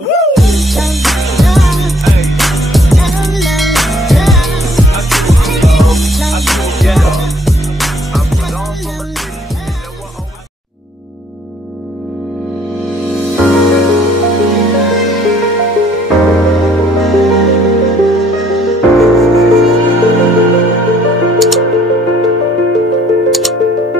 Woo!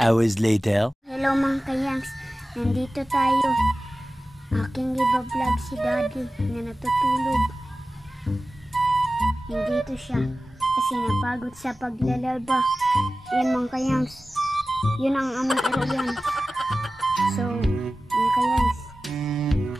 Hours later. Hello mga kayangs, nandito tayo. Aking iba-vlog si Daddy na natutulog. Nandito siya kasi napagod sa paglalaba. Yan mga kayangs, yun ang aming irayan. So, mga kayangs,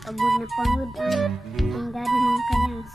pagod na pagod ang aking daddy mga kayangs.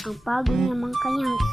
Ang pagod niya mga kayangs.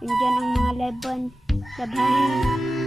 Nandiyan ang mga laban, labanan